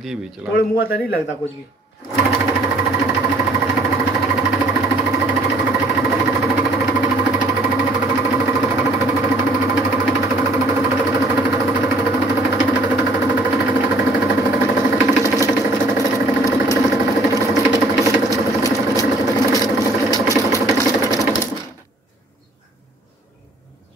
जल्दी भी चला थोड़े मुँह तो नहीं लगता कुछ भी।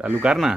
चालू करना